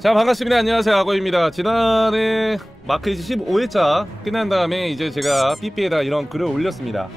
자 반갑습니다. 안녕하세요. 악어입니다. 지난해 마크에이지 15회차 끝난 다음에 이제 제가 삐삐에다 이런 글을 올렸습니다.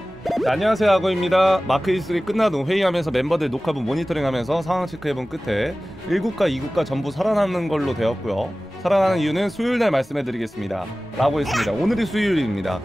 자, 안녕하세요. 악어입니다. 마크에이지3 끝난 후 회의하면서 멤버들 녹화본 모니터링하면서 상황 체크해본 끝에 1국과 2국과 전부 살아남는 걸로 되었고요. 살아나는 이유는 수요일날 말씀해드리겠습니다. 라고 했습니다. 오늘이 수요일입니다.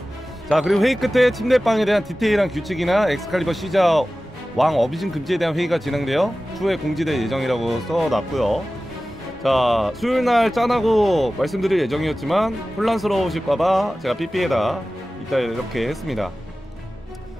자 그리고 회의 끝에 침대방에 대한 디테일한 규칙이나 엑스칼리버 시자 왕 abusing 금지에 대한 회의가 진행되어 추후에 공지될 예정이라고 써놨고요 자 수요일 날 짠하고 말씀드릴 예정이었지만 혼란스러우실까봐 제가 삐삐에다 이따 이렇게 했습니다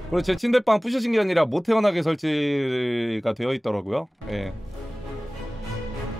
그리고 제 침대방 부셔진 게 아니라 못 태어나게 설치가 되어 있더라고요 예.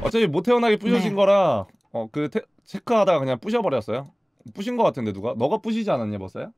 어차피 못 태어나게 부셔진 네. 거라 어 그 체크하다가 그냥 부셔버렸어요 부신 거 같은데 누가? 너가 부시지 않았냐 벌써요?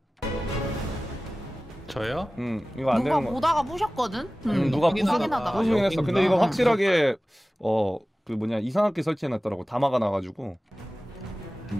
저요? 음 이거 안 누가 되는 거 보다가 부셨거든. 음, 누가 부수- 확인하다가. 부수긴 했어 근데. 이거 음. 확실하게 어 그 뭐냐 이상하게 설치해놨더라고 다마가 나가지고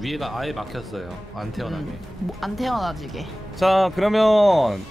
위에가 아예 막혔어요. 안 태어나게. 음, 뭐 안 태어나지게. 자 그러면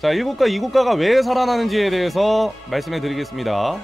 자 1국가 2국가가 왜 살아나는지에 대해서 말씀해 드리겠습니다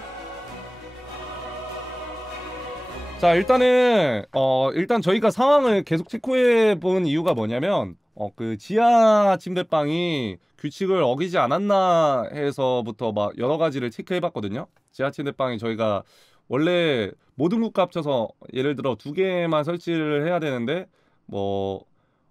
자 일단은 어 일단 저희가 상황을 계속 체크해 본 이유가 뭐냐면 어 그 지하 침대방이 규칙을 어기지 않았나 해서부터 막 여러 가지를 체크해 봤거든요 지하 침대방이 저희가 원래 모든 국가 합쳐서 예를 들어 두 개만 설치를 해야 되는데 뭐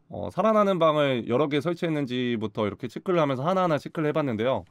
어, 살아나는 방을 여러 개 설치했는지부터 이렇게 체크를 하면서 하나하나 체크를 해봤는데요.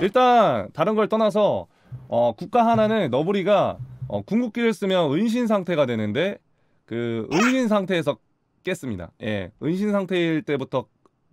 일단 다른 걸 떠나서 어, 국가 하나는 너브리가 어, 궁극기를 쓰면 은신 상태가 되는데 그 은신 상태에서 깼습니다. 예, 은신 상태일 때부터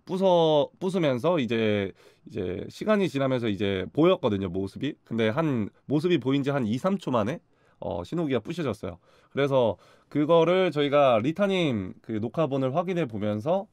부서 부수면서 이제 이제 시간이 지나면서 이제 보였거든요 모습이. 근데 한 모습이 보인 지 한 2, 3초 만에 어, 신호기가 부셔졌어요. 그래서 그거를 저희가 리타님 그 녹화본을 확인해 보면서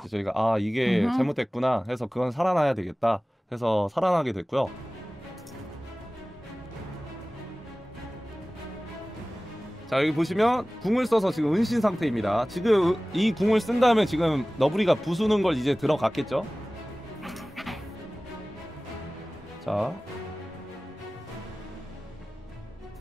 이제 저희가 아 이게 음흠. 잘못됐구나 해서 그건 살아나야 되겠다 해서 살아나게 됐고요. 자 여기 보시면 궁을 써서 지금 은신 상태입니다. 지금 이 궁을 쓴 다음에 지금 너브리가 부수는 걸 이제 들어갔겠죠? 자,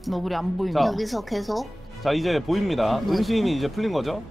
너구리 안. 자. 여기서 계속 자 이제 보입니다. 뭐 은신이 이제 풀린 거죠?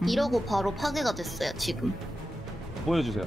음. 이러고 바로 파괴가 됐어요 지금 보여주세요.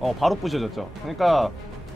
어 바로 부셔졌죠. 그러니까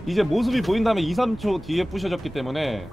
이제 모습이 보인 다음에 2, 3초 뒤에 부셔졌기 때문에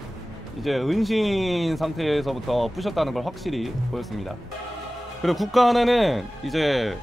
이제 은신 상태에서부터 부셨다는 걸 확실히 보였습니다. 그리고 국가 하나는 이제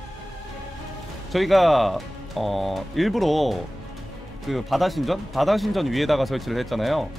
저희가 어 일부러 그 바다 신전 바다 신전 위에다가 설치를 했잖아요.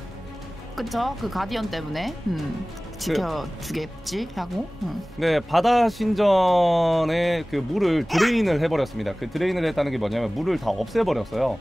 그쵸? 그 가디언 때문에. 음. 지켜주겠지 하고. 음. 네, 바다 신전에 그 물을 drain을 해버렸습니다. 그 drain을 했다는 게 뭐냐면 물을 다 없애버렸어요.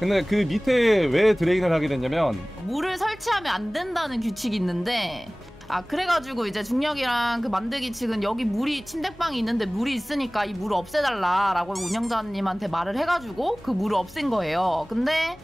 근데 그 밑에 왜 drain을 하게 됐냐면 물을 설치하면 안 된다는 규칙이 있는데. 아 그래가지고 이제 중력이랑 그 만들기 측은 여기 물이 침대방이 있는데 물이 있으니까 이 물을 없애달라라고 운영자님한테 말을 해가지고 그 물을 없앤 거예요. 근데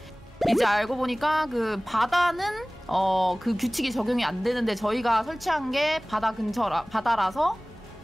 이제 알고 보니까 그 바다는 어 그 규칙이 적용이 안 되는데 저희가 설치한 게 바다 근처라 바다라서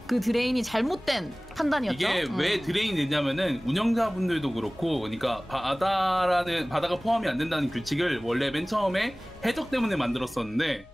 그 drain이 잘못된 판단이었죠. 이게 음. 왜 drain이 됐냐면은 운영자분들도 그렇고 그러니까 바다라는 바다가 포함이 안 된다는 규칙을 원래 맨 처음에 해적 때문에 만들었었는데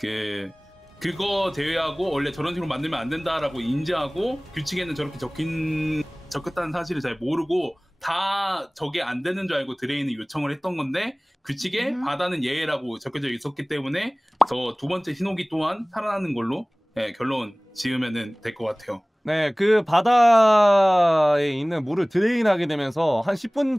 그 그거 제외하고 원래 저런 식으로 만들면 안 된다라고 인지하고 규칙에는 저렇게 적힌 적혔다는 사실을 잘 모르고 다 저게 안 되는 줄 알고 drain을 요청을 했던 건데 규칙에 음. 바다는 예외라고 적혀져 있었기 때문에 저 두 번째 신호기 또한 살아나는 걸로 예, 결론 지으면은 될것 같아요. 네, 그 바다에 있는 물을 drain하게 되면서 한 10분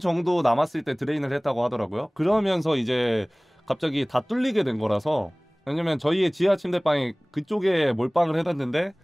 정도 남았을 때 drain을 했다고 하더라고요. 그러면서 이제 갑자기 다 뚫리게 된 거라서 왜냐면 저희의 지하 침대방이 그쪽에 몰빵을 해놨는데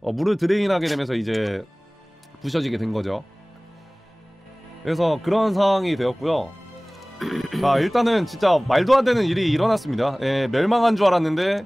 어, 물을 드레인하게 되면서 이제 부셔지게 된 거죠. 그래서 그런 상황이 되었고요. 자, 일단은 진짜 말도 안 되는 일이 일어났습니다. 예, 멸망한 줄 알았는데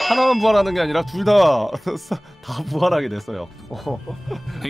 하나만 부활하는 게 아니라 둘 다 다 부활하게 됐어요. 어.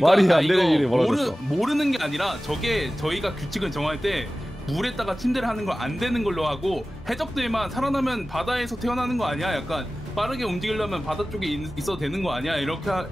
말이 안 되는 이거 일이 벌어졌어. 모르, 모르는 게 아니라 저게 저희가 규칙을 정할 때 물에다가 침대를 하는 거안 되는 걸로 하고 해적들만 살아나면 바다에서 태어나는 거 아니야? 약간 빠르게 움직이려면 바다 쪽에 있, 있어도 되는 거 아니야? 이렇게 하-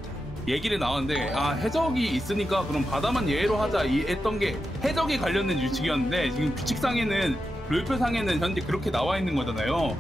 얘기를 나왔는데 아 해적이 있으니까 그럼 바다만 예외로 하자 이 했던 게 해적에 관련된 규칙이었는데 지금 규칙상에는 롤표상에는 현재 그렇게 나와 있는 거잖아요.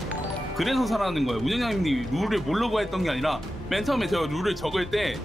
그래서 살아나는 거예요. 운영자님이 룰을 모르고 했던 게 아니라 맨 처음에 제가 룰을 적을 때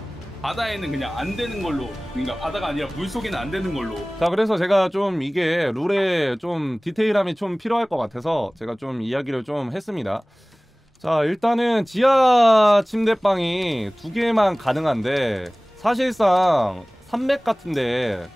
바다에는 그냥 안 되는 걸로 그러니까 바다가 아니라 물 속에는 안 되는 걸로 자 그래서 제가 좀 이게 룰에 좀 디테일함이 좀 필요할 것 같아서 제가 좀 이야기를 좀 했습니다 자 일단은 지하 침대방이 두 개만 가능한데 사실상 산맥 같은데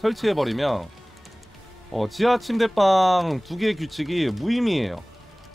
설치해버리면 어, 지하 침대방 두 개의 규칙이 무의미해요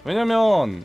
왜냐면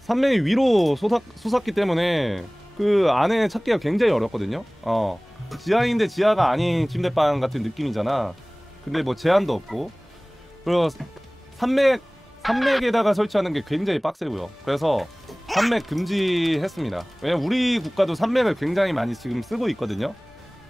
산맥이 위로 솟았, 솟았기 때문에 그 안에 찾기가 굉장히 어렵거든요 어 지하인데 지하가 아닌 침대방 같은 느낌이잖아. 근데 뭐 제한도 없고. 그리고 산맥 산맥에다가 설치하는 게 굉장히 빡세고요. 그래서 산맥 금지했습니다. 왜냐면 우리 국가도 산맥을 굉장히 많이 지금 쓰고 있거든요.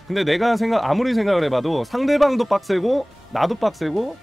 근데 내가 생각 아무리 생각을 해봐도 상대방도 빡세고 나도 빡세고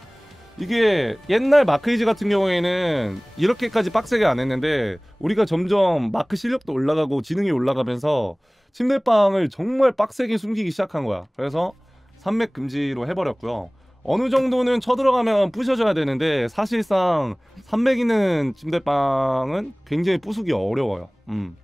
이게 옛날 마크이즈 같은 경우에는 이렇게까지 빡세게 안 했는데 우리가 점점 마크 실력도 올라가고 지능이 올라가면서 침대방을 정말 빡세게 숨기기 시작한 거야. 그래서 산맥 금지로 해버렸고요. 어느 정도는 쳐들어가면 부셔져야 되는데 사실상 산맥 있는 침대방은 굉장히 부수기 어려워요. 음.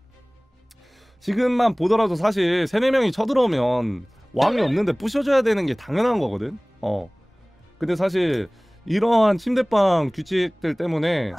지금만 보더라도 사실 세네 명이 쳐들어오면 왕이 없는데 부셔줘야 되는 게 당연한 거거든. 어. 근데 사실 이러한 침대방 규칙들 때문에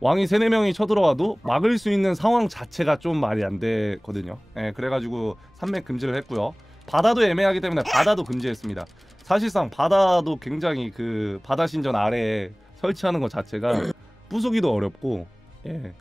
왕이 세네 명이 쳐들어와도 막을 수 있는 상황 자체가 좀 말이 안 되거든요. 예, 그래가지고 산맥 금지를 했고요. 바다도 애매하기 때문에 바다도 금지했습니다. 사실상 바다도 굉장히 그 바다 신전 아래에 설치하는 것 자체가 부수기도 어렵고 예,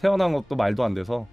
태어난 것도 말도 안 돼서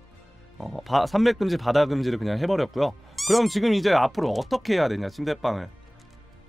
어, 바, 산맥 금지, 바다 금지를 그냥 해버렸고요. 그럼 지금 이제 앞으로 어떻게 해야 되냐 침대방을?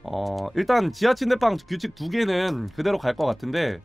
어, 일단 지하 침대방 규칙 두 개는 그대로 갈 것 같은데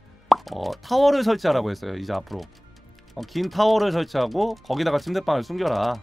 어, 타워를 설치하라고 했어요. 이제 앞으로 어, 긴 타워를 설치하고 거기다가 침대방을 숨겨라.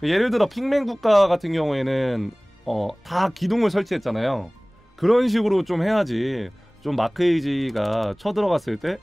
그 예를 들어 핑맨 국가 같은 경우에는 어, 다 기둥을 설치했잖아요. 그런 식으로 좀 해야지 좀 마크에이지가 쳐들어갔을 때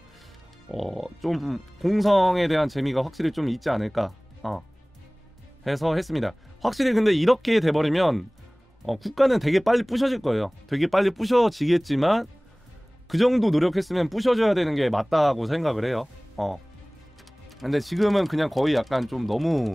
어, 좀 공성에 대한 재미가 확실히 좀 있지 않을까 어, 해서 했습니다. 확실히 근데 이렇게 돼버리면 어, 국가는 되게 빨리 부셔질 거예요. 되게 빨리 부셔지겠지만 그 정도 노력했으면 부셔줘야 되는 게 맞다고 생각을 해요. 어. 근데 지금은 그냥 거의 약간 좀 너무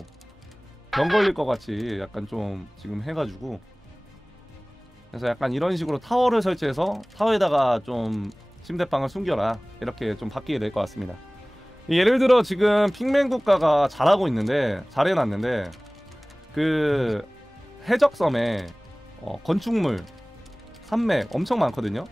병 걸릴 것 같이 약간 좀 지금 해가지고 그래서 약간 이런 식으로 타워를 설치해서 타워에다가 좀 침대방을 숨겨라 이렇게 좀 바뀌게 될 것 같습니다. 예를 들어 지금 핑맨 국가가 잘하고 있는데 잘해놨는데 그 해적섬에 어, 건축물 산맥 엄청 많거든요.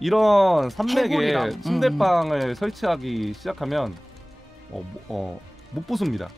이런 산맥에 해골이랑, 침대방을 설치하기 시작하면 어, 뭐- 어, 못 부숩니다.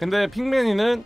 근데 핑맨이는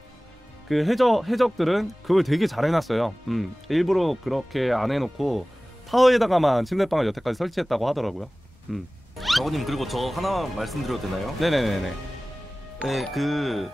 그 해적 해적들은 그걸 되게 잘 해놨어요. 음, 일부러 그렇게 안 해놓고 타워에다가만 침대방을 여태까지 설치했다고 하더라고요. 저거님 그리고 저 하나 말씀드려도 되나요? 네네네네. 네, 그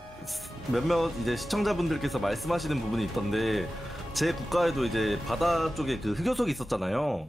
몇몇 이제 시청자분들께서 말씀하시는 부분이 있던데 제 국가에도 이제 바다 쪽에 그 흑요석이 있었잖아요.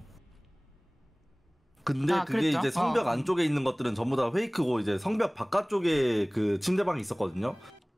근데 아, 그게 그랬죠? 이제 성벽 어. 안쪽에 있는 것들은 전부 다 페이크고 이제 성벽 바깥쪽에 그 침대방이 있었거든요.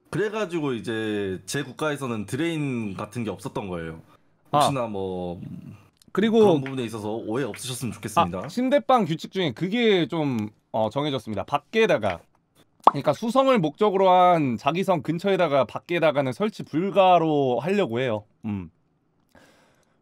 그래가지고 이제 제 국가에서는 drain 같은 게 없었던 거예요. 혹시나 뭐 그리고 그런 부분에 있어서 오해 없으셨으면 좋겠습니다. 아, 침대방 규칙 중에 그게 좀 어, 정해졌습니다. 밖에다가 그러니까 수성을 목적으로 한 자기 성 근처에다가 밖에다가는 설치 불가로 하려고 해요. 음.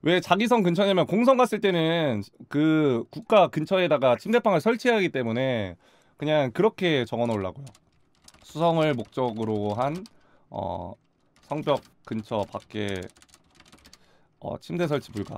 왜 자기 성 근처냐면 공성 갔을 때는 그 국가 근처에다가 침대방을 설치하기 때문에 그냥 그렇게 적어 놓으려고요. 수성을 목적으로 한 어, 성벽 근처 밖에 어, 침대 설치 불가.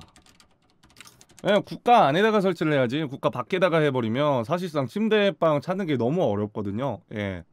왜냐면 국가 안에다가 설치를 해야지 국가 밖에다가 해버리면 사실상 침대방 찾는 게 너무 어렵거든요. 예.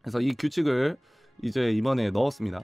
그래서 이 규칙을 이제 이번에 넣었습니다.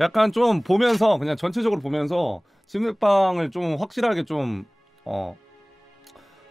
약간 좀 보면서 그냥 전체적으로 보면서 침대방을 좀 확실하게 좀 어.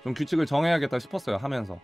좀 규칙을 정해야겠다 싶었어요 하면서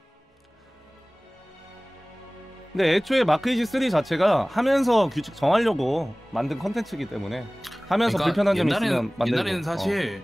근데 애초에 마크이지 3 자체가 하면서 규칙 정하려고 만든 컨텐츠이기 때문에 하면서 불편한 점이 있으면 만들고 옛날에는 어. 사실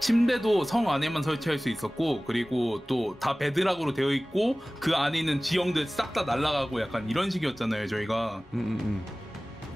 침대도 성 안에만 설치할 수 있었고 그리고 또 다 베드락으로 되어 있고 그 안에 있는 지형들 싹 다 날아가고 약간 이런 식이었잖아요 저희가 음, 음, 음.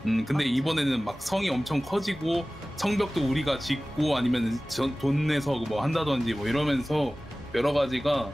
음 근데 이번에는 막 성이 엄청 커지고 성벽도 우리가 짓고 아니면 전- 돈 내서 뭐 한다든지 뭐 이러면서 여러 가지가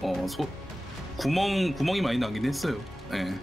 어 소, 구멍 구멍이 많이 나긴 했어요. 예.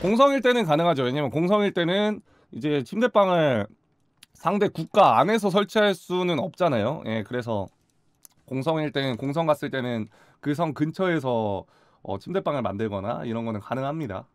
공성일 때는 가능하죠. 왜냐면 공성일 때는 이제 침대방을 상대 국가 안에서 설치할 수는 없잖아요. 예, 그래서 공성일 때는 공성 갔을 때는 그 성 근처에서 어, 침대방을 만들거나 이런 거는 가능합니다.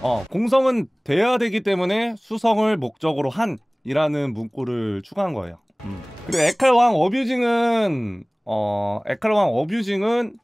어, 공성은 돼야 되기 때문에 수성을 목적으로 한 이라는 문구를 추가한 거예요. 음. 그리고 에칼왕 어뷰징은 어, 에칼왕 어뷰징은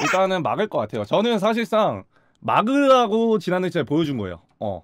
일단은 막을 것 같아요. 저는 사실상 막으라고 지난 회차에 보여준 거예요. 어.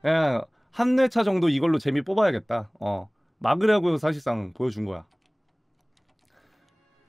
그냥 한 회차 정도 이걸로 재미 뽑아야겠다. 어. 막으라고 사실상 보여준 거야.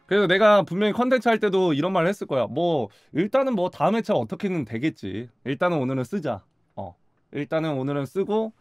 그래서 내가 분명히 컨텐츠 할 때도 이런 말을 했을 거야. 뭐 일단은 뭐 다음 회차 어떻게는 되겠지. 일단은 오늘은 쓰자. 어. 일단은 오늘은 쓰고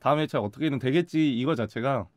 다음 회차 어떻게는 되겠지 이거 자체가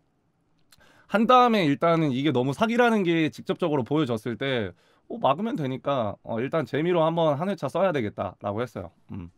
한 다음에 일단은 이게 너무 사기라는 게 직접적으로 보여졌을 때 어, 막으면 되니까 어, 일단 재미로 한번 한 회차 써야 되겠다라고 했어요. 음.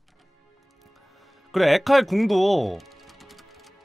그래 엑칼 궁도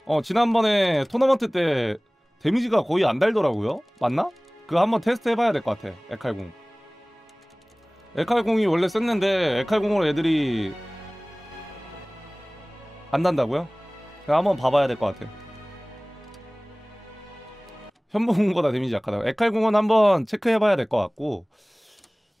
어 지난번에 토너먼트 때 데미지가 거의 안 달더라고요. 맞나? 그거 한번 테스트 해봐야 될 것 같아. 엑칼 궁. 엑칼 궁이 원래 썼는데 엑칼 궁으로 애들이 안 단다고요? 그냥 한번 봐봐야 될 것 같아. 현무궁보다 데미지 약하다고. 엑칼 궁은 한번 체크해봐야 될 것 같고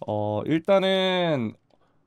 어 일단은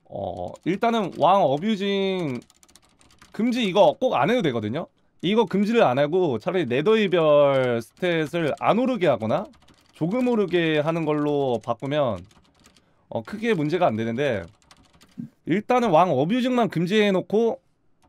어 일단은 왕 어뷰징 금지 이거 꼭 안 해도 되거든요. 이거 금지를 안 하고 차라리 네더 이별 스탯을 안 오르게 하거나 조금 오르게 하는 걸로 바꾸면 어 크게 문제가 안 되는데 일단은 왕 어뷰징만 금지해 놓고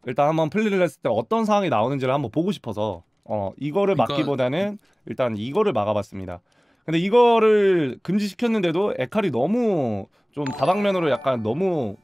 일단 한번 플레이를 했을 때 어떤 상황이 나오는지를 한번 보고 싶어서 어 이거를 그러니까- 막기보다는 일단 이거를 막아봤습니다. 근데 이거를 금지시켰는데도 에칼이 너무 좀 다방면으로 약간 너무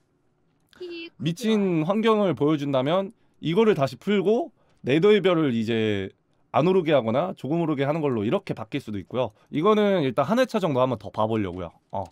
미친 환경을 보여준다면 이거를 다시 풀고 네더의 별을 이제 안 오르게 하거나 조금 오르게 하는 걸로 이렇게 바뀔 수도 있고요. 이거는 일단 한 회차 정도 한번 더 봐보려고요. 어.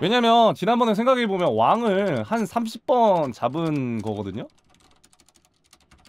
왜냐면 지난번에 생각해보면 왕을 한 30번 잡은 거거든요.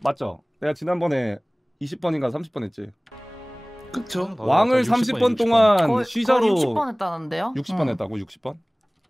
맞죠? 내가 지난번에 20번인가 30번 했지. 그쵸? 맞아, 왕을 맞아. 60번, 30번 동안 거의 쉬자로 60번 했다는데요? 60번 응. 했다고 60번?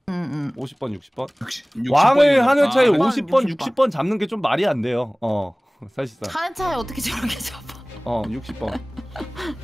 응, 응. 50번 60번? 60, 왕을 한 회차에 아, 50번 60번. 60번 잡는 게 좀 말이 안 돼요. 어. 사실상. 한 회차에 어떻게 저렇게 잡아? 어, 60번.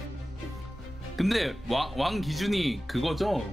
근데 왕, 왕 기준이 그거죠?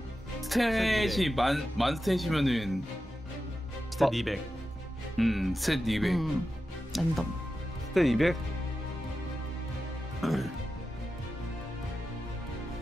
stat이 만, 만 stat이면은 stat 200. 음 stat 200 음, 랜덤. stat 200?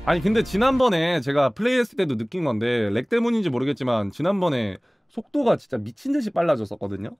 아니 근데 지난번에 제가 플레이했을 때도 느낀 건데 lag 때문인지 모르겠지만 지난번에 속도가 진짜 미친 듯이 빨라졌었거든요.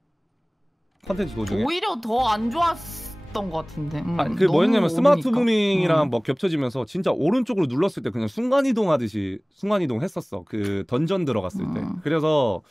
컨텐츠 도중에. 오히려 더 안 좋았던 것 같은데. 음, 아니 그 뭐였냐면 stat 오르니까. 부밍이랑 음. 뭐 겹쳐지면서 진짜 오른쪽으로 눌렀을 때 그냥 순간 이동하듯이 순간 이동 했었어. 그 던전 들어갔을 때. 음. 그래서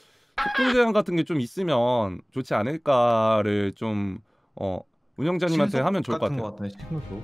속도 제한 같은 게 좀 있으면 좋지 않을까를 좀 어, 운영자님한테 하면 좋을 것 같아요. 것. 신속.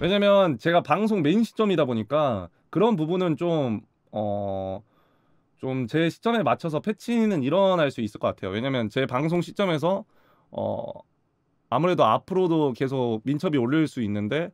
왜냐면 제가 방송 메인 시점이다 보니까 그런 부분은 좀 어. 좀 제 시점에 맞춰서 패치는 일어날 수 있을 것 같아요. 왜냐면 제 방송 시점에서 어 아무래도 앞으로도 계속 민첩이 올릴 수 있는데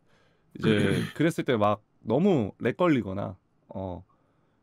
이제 그랬을 때 막 너무 lag 걸리거나 어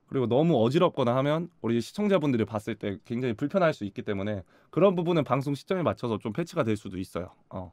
그리고 너무 어지럽거나 하면 우리 시청자분들이 봤을 때 굉장히 불편할 수 있기 때문에 그런 부분은 방송 시점에 맞춰서 좀 패치가 될 수도 있어요. 어.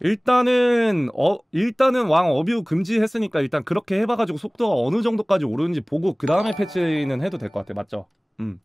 일단은 어 일단은 왕 어뷰 금지했으니까 일단 그렇게 해봐가지고 속도가 어느 정도까지 오르는지 보고 그 다음에 패치는 해도 될 것 같아 맞죠? 음.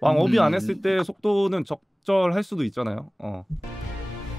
왕 어뷰 안 했을 때 속도는 적절할 수도 있잖아요. 어.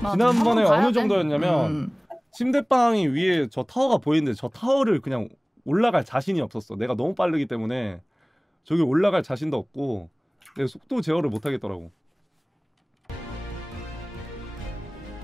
맞아, 지난번에 어느 돼. 정도였냐면 음. 침대방이 위에 저 타워가 보이는데 저 타워를 그냥 올라갈 자신이 없었어. 내가 너무 빠르기 때문에 저기 올라갈 자신도 없고 내 속도 제어를 못 하겠더라고.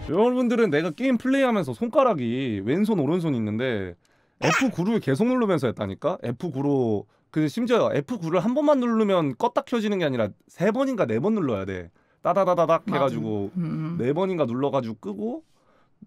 여러분들은 내가 게임 플레이하면서 손가락이 왼손 오른손 있는데 F9를 계속 누르면서 했다니까? F9로 그 심지어 F9를 한 번만 누르면 껐다 켜지는 게 아니라 세 번인가 네 번 눌러야 돼. 따다다다닥 맞아. 해가지고 음. 네 번인가 눌러가지고 끄고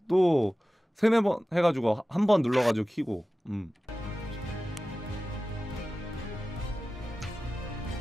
또 세네 번 해가지고 한 번 눌러가지고 키고 음.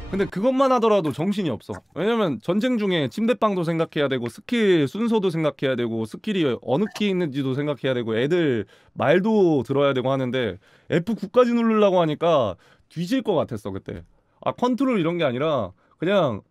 근데 그것만 하더라도 정신이 없어. 왜냐면 전쟁 중에 침대방도 생각해야 되고 스킬 순서도 생각해야 되고 스킬이 어느 키 있는지도 생각해야 되고 애들 말도 들어야 되고 하는데 F9까지 누르려고 하니까 뒤질 것 같았어 그때. 아 컨트롤 이런 게 아니라 그냥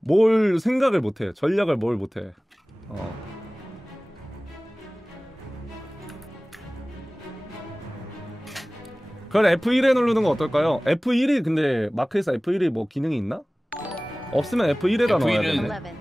뭘 생각을 못해. 전략을 뭘 못해. 어. 그럼 F1에 누르는 거 어떨까요? F1이 근데 마크에서 F1이 뭐 기능이 있나? 없으면 F1에다 넣어야 F1 은 되네.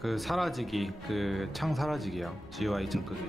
그 사라지기 그 창 사라지기요. GUI 창 끄기.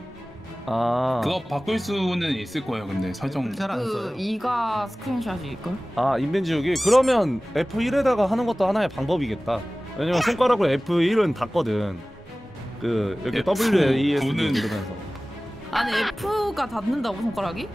아, 그거 바꿀 수는 있을 거예요. 근데 설정 잘안 그 써요. 이가 스크린샷일 걸? 아 인벤 지우기. 그러면 F1에다가 하는 것도 하나의 방법이겠다. 왜냐면 손가락으로 F1은 닿거든. 그 이렇게 F9 W A S D 는 누르면서. 아니 F가 닿는다고 손가락이?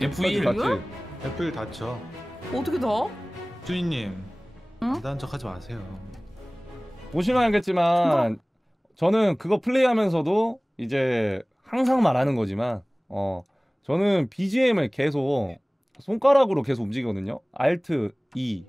F1 맞지? 이거요? 애플. 어떻게 닿아? 주인님. 응? 나단 척하지 마세요. 보시면 알겠지만 저는 그거 플레이하면서도 이제 항상 말하는 거지만 어 저는 BGM을 계속 손가락으로 계속 움직이거든요. Alt 2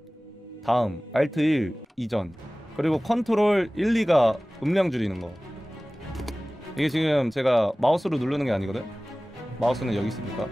다음 Alt 1 이전 그리고 컨트롤 1, 2가 음량 줄이는 거. 이게 지금 제가 마우스로 누르는 게 아니거든. 마우스는 여기 있으니까.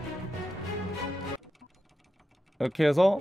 이렇게 해서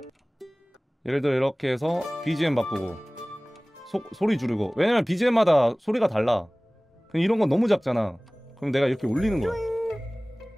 예를 들어 이렇게 해서 BGM 바꾸고 소, 소리 줄이고 왜냐면 BGM마다 소리가 달라 그럼 이런 건 너무 작잖아 그럼 내가 이렇게 올리는 거야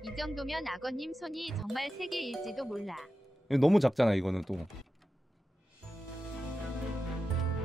이 정도면 악어님 손이 정말 세 개일지도 몰라. 너무 작잖아 이거는 또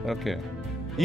이렇게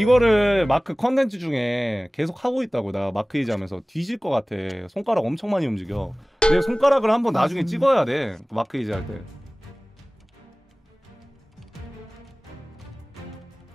이거를 마크 컨텐츠 중에 계속 하고 있다고 나 마크에이지 하면서 뒤질 것 같아 손가락 엄청 많이 움직여 내 손가락을 한번 나중에 맞음. 찍어야 돼 마크에이지 할때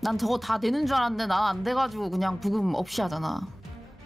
난 저거 다 되는 줄 알았는데 난 안 돼가지고 그냥 부금 없이 하잖아.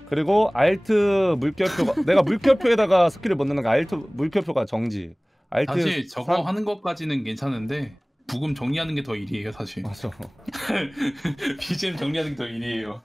그리고 Alt 물결표가 내가 물결표에다가 스킬을 못 넣는 거 알트 물결표가 정지 알트 사실 저거 삼- 하는 것까지는 괜찮은데 부금 정리하는 게 더 일이에요 사실. 맞아. BGM 정리하는 게 더 일이에요.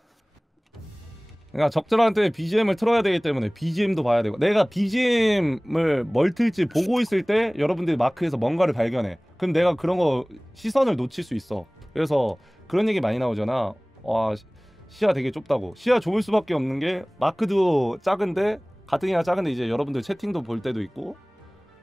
그러니까 적절한 때 BGM을 틀어야 되기 때문에 BGM도 봐야 되고 내가 BGM을 뭘 틀지 보고 있을 때 여러분들이 마크에서 뭔가를 발견해. 그럼 내가 그런 거 시선을 놓칠 수 있어. 그래서 그런 얘기 많이 나오잖아. 와 시- 시야 되게 좁다고. 시야 좁을 수밖에 없는 게 마크도 작은데 가뜩이나 작은데 이제 여러분들 채팅도 볼 때도 있고.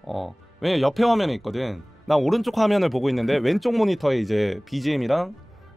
어 왜냐 옆에 화면에 있거든 나 오른쪽 화면을 보고 있는데 왼쪽 모니터에 이제 BGM이랑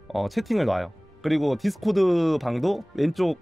어, 채팅을 놔요 그리고 Discord 방도 왼쪽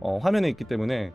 어, 화면에 있기 때문에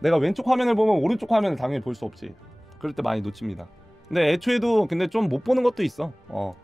내가 왼쪽 화면을 보면 오른쪽 화면을 당연히 볼 수 없지. 그럴 때 많이 놓칩니다. 근데 애초에도 근데 좀 못 보는 것도 있어. 어.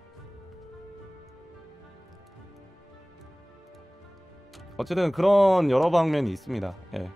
어쨌든 그런 여러 방면이 있습니다. 예.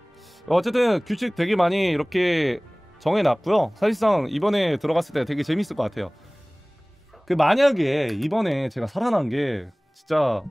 어쨌든 규칙 되게 많이 이렇게 정해놨고요. 사실상 이번에 들어갔을 때 되게 재밌을 것 같아요. 그 만약에 이번에 제가 살아난 게 진짜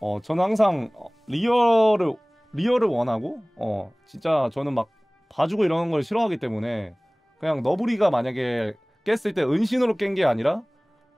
어 저는 항상 어, 리얼을 리얼을 원하고 어 진짜 저는 막 봐주고 이러는 걸 싫어하기 때문에 그냥 너부리가 만약에 깼을 때 은신으로 깬 게 아니라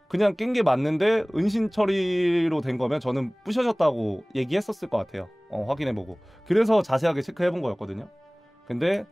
그냥 깬 게 맞는데 은신 처리로 된 거면 저는 부셔졌다고 얘기했었을 것 같아요. 어 확인해보고 그래서 자세하게 체크해본 거였거든요. 근데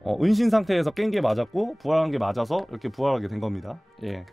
어, 은신 상태에서 깬 게 맞았고 부활한 게 맞아서 이렇게 부활하게 된 겁니다. 예.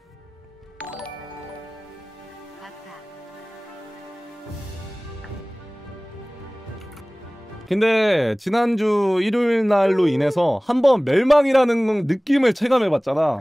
근데 지난주 일요일 날로 인해서 한번 멜망이라는 느낌을 체감해봤잖아.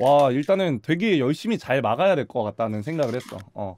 와 일단은 되게 열심히 잘 막아야 될 것 같다는 생각을 했어. 어.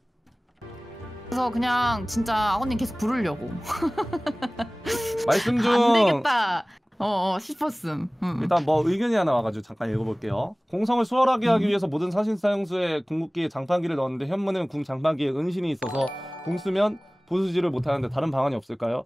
그래서 그냥 진짜 아버님 계속 부르려고. 말씀 중안 되겠다. 어, 어 싶었음. 음. 일단 뭐 의견이 하나 와가지고 잠깐 읽어볼게요. 공성을 수월하게 음. 하기 위해서 모든 사신 사용수에 궁극기에 장판기를 넣었는데 현무는 궁 장판기에 은신이 있어서 궁 쓰면 보수지를 못하는데 다른 방안이 없을까요?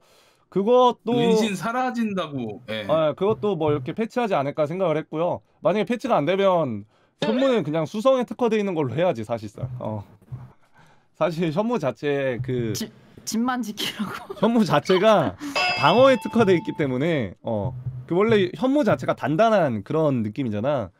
그것도 은신 사라진다고 예. 아, 그것도 뭐 이렇게 패치하지 않을까 생각을 했고요. 만약에 패치가 안 되면 현무는 그냥 수성에 특화되어 있는 걸로 해야지 사실상. 어. 사실 현무 자체 그 지- 집만 지키라고. 현무 자체가 방어에 특화되어 있기 때문에 어. 그 원래 현무 자체가 단단한 그런 느낌이잖아.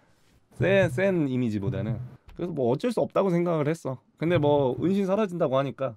센, 센 이미지보다는. 그래서 뭐 어쩔 수 없다고 생각을 했어. 근데 뭐 은신 사라진다고 하니까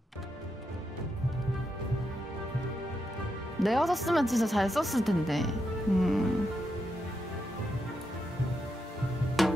내가 썼으면 진짜 잘 썼을 텐데. 음.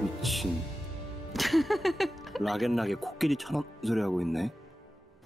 미친 락앤락에 코끼리 천원 소리 하고 있네.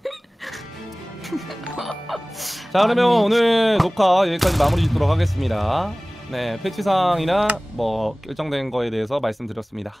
자 그러면 아니. 오늘 녹화 여기까지 마무리 짓도록 하겠습니다. 네 패치사항이나 뭐 결정된 거에 대해서 말씀드렸습니다.